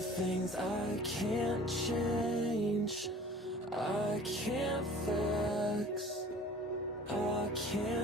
things I can't change. I can't fix. I can't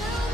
slow